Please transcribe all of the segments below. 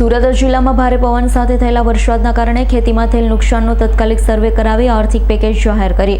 સુરત જિલ્લામાં ભારે પવન સાથે થયેલા વરસાદના કારણે ખેતીમાં થયેલ નુકસાનનો તાત્કાલિક સર્વે કરાવી આર્થિક પેકેજ જાહેર કરી.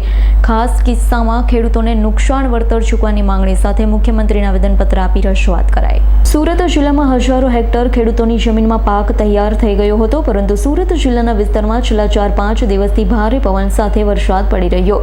ખાસ કિસ્સામાં ખેડૂતોને નુકસાન વળતર ચૂકવાની માંગણી સાથે મુખ્યમંત્રીને આવેદનપત્ર આપી રજૂઆત કરાઈ. સુરત જિલ્લામાં હજારો હેક્ટર ખેડૂતોની જમીનમાં પાક તૈયાર થઈ ગયો હતો, પરંતુ સુરત જિલ્લાના વિસ્તારમાં છેલ્લા ચાર પાંચ દિવસથી ભારે પવન સાથે વરસાદ પડી રહ્યો.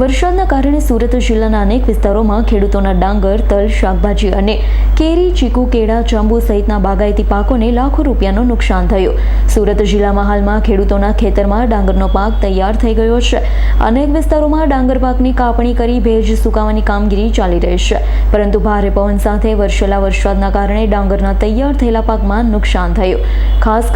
વરસાદના કારણે સુરત જિલ્લાના અનેક વિસ્તારોમાં ખેડૂતોના ડાંગર, તલ, શાકભાજી અને કેરી, ચીકુ, કેળા, જાંબુ સહિતના બાગાયતી પાકોને લાખો રૂપિયાનું નુકસાન થયું. સુરત જિલ્લામાં હાલમાં ખેડૂતોના ખેતરમાં ડાંગરનો પાક તૈયાર થઈ ગયો છે. અનેક વિસ્તારોમાં ડાંગર પાકની કાપણી કરી ભેજ સુકાવાની કામગીરી ચાલી રહી છે. પરંતુ ભારે પવન સાથે વરસેલા વરસાદના કારણે ડાંગરના તૈયાર થયેલા પાકમાં નુકસાન થયું. ખાસ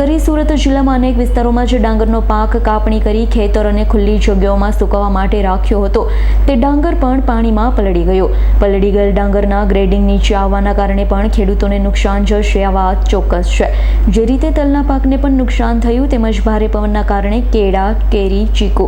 કરી સુરત જિલ્લામાં અનેક વિસ્તારોમાં જે ડાંગરનો પાક કાપણી કરી ખેતર અને ખુલ્લી જગ્યાઓમાં સુકાવવા માટે રાખ્યો હતો, તે ડાંગર પણ પાણીમાં પલળી ગયો. પલળી ગયેલ ડાંગરના ગ્રેડિંગ નીચે આવવાના કારણે પણ ખેડૂતોને નુકસાન જશે આ વાત ચોક્કસ છે. જે રીતે તલના પાકને પણ નુકસાન થયું તેમજ ભારે પવનના કારણે કેળા, કેરી, ચીકુ,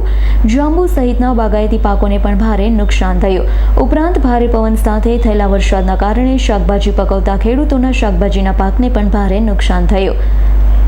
જાંબુ સહિતના બાગાયતી પાકોને પણ ભારે નુકસાન થયું. ઉપરાંત ભારે પવન સાથે થયેલા વરસાદના કારણે શાકભાજી પકવતા ખેડૂતોના શાકભાજીના પાકને પણ ભારે નુકસાન થયું.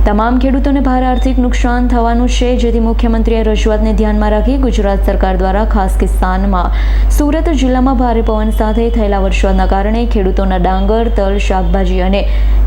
તમામ ખેડૂતોને ભારે આર્થિક નુકસાન થવાનું છે, જેથી મુખ્યમંત્રીએ રજૂઆતને ધ્યાનમાં રાખી ગુજરાત સરકાર દ્વારા ખાસ કિસાનમાં સુરત જિલ્લામાં ભારે પવન સાથે થયેલા વરસાદના કારણે ખેડૂતોના ડાંગર, તલ, શાકભાજી અને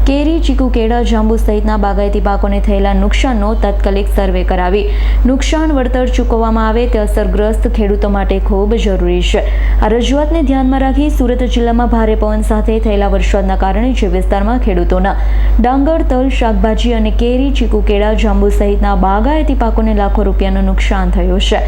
કેરી, ચીકુ કેળા, જાંબુ સહિતના બાગાયતી પાકોને થયેલા નુકસાનનો તાત્કાલિક સર્વે કરાવી નુકસાન વળતર ચૂકવવામાં આવે તે અસરગ્રસ્ત ખેડૂતો માટે ખૂબ જરૂરી છે. આ રજૂઆતને ધ્યાનમાં રાખી સુરત જિલ્લામાં ભારે પવન સાથે થયેલા વરસાદના કારણે જે વિસ્તારમાં ખેડૂતોના ડાંગર, તલ, શાકભાજી અને કેરી ચીકુ કેળા, જાંબુ સહિતના બાગાયતી પાકોને લાખો રૂપિયાનું નુકસાન થયું છે.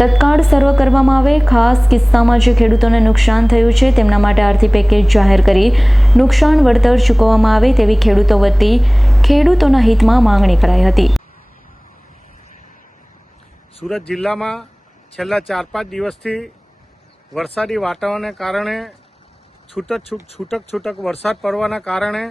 તત્કાળ સર્વ કરવામાં આવે, ખાસ કિસ્સામાં જે ખેડૂતોને નુકસાન થયું છે, તેમના માટે આર્થિક પેકેજ જાહેર કરી નુકસાન વળતર ચૂકવવામાં આવે તેવી ખેડૂતો વતી ખેડૂતોના હિતમાં માંગણી કરાઈ હતી. સુરત જિલ્લામાં છેલ્લા ચાર પાંચ દિવસથી વરસાદી વાતાવરણને કારણે છૂટક છૂટ છૂટક છૂટક વરસાદ પડવાના કારણે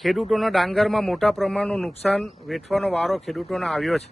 ખેડૂતોના ડાંગરમાં મોટા પ્રમાણનું નુકસાન વેઠવાનો વારો ખેડૂતોને આવ્યો છે.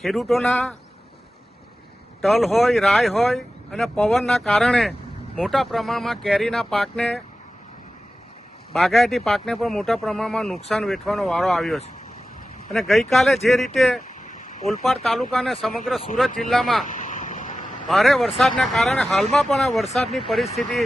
ખેડૂતોના તલ હોય રાય હોય અને પવનના કારણે મોટા પ્રમાણમાં કેરીના પાકને, બાગાયતી પાકને પણ મોટા પ્રમાણમાં નુકસાન વેઠવાનો વારો આવ્યો છે. અને ગઈકાલે જે રીતે ઓલપાડ તાલુકા અને સમગ્ર સુરત જિલ્લામાં ભારે વરસાદના કારણે હાલમાં પણ આ વરસાદની પરિસ્થિતિ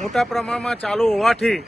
મોટા પ્રમાણમાં ચાલુ હોવાથી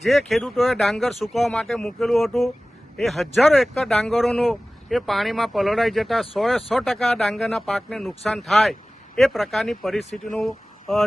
જે ખેડૂતોએ ડાંગર સૂકવવા માટે મૂકેલું હતું, એ હજારો એકર ડાંગરોનું એ પાણીમાં પલળાઈ જતા સોએ સો ટકા ડાંગરના પાકને નુકસાન થાય એ પ્રકારની પરિસ્થિતિનું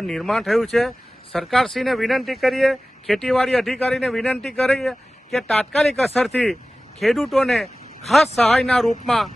નિર્માણ થયું છે. સરકારશ્રીને વિનંતી કરીએ, ખેતીવાડી અધિકારીને વિનંતી કરીએ કે તાત્કાલિક અસરથી ખેડૂતોને ખાસ સહાયના રૂપમાં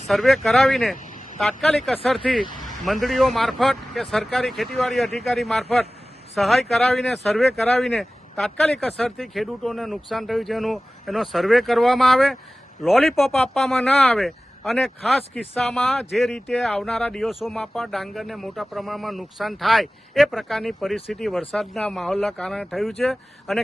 સર્વે કરાવીને તાત્કાલિક અસરથી મંડળીઓ મારફત કે સરકારી ખેતીવાડી અધિકારી મારફત સહાય કરાવીને, સર્વે કરાવીને તાત્કાલિક અસરથી ખેડૂતોને નુકસાન થયું છે એનું, એનો સર્વે કરવામાં આવે, લોલીપોપ આપવામાં ન આવે અને ખાસ કિસ્સામાં જે રીતે આવનારા દિવસોમાં પણ ડાંગરને મોટા પ્રમાણમાં નુકસાન થાય એ પ્રકારની પરિસ્થિતિ વરસાદના માહોલના કારણે થયું છે અને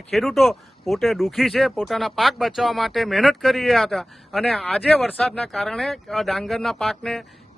ખેડૂતો પોતે દુઃખી છે, પોતાના પાક બચાવવા માટે મહેનત કરી રહ્યા હતા અને આજે વરસાદના કારણે ડાંગરના પાકને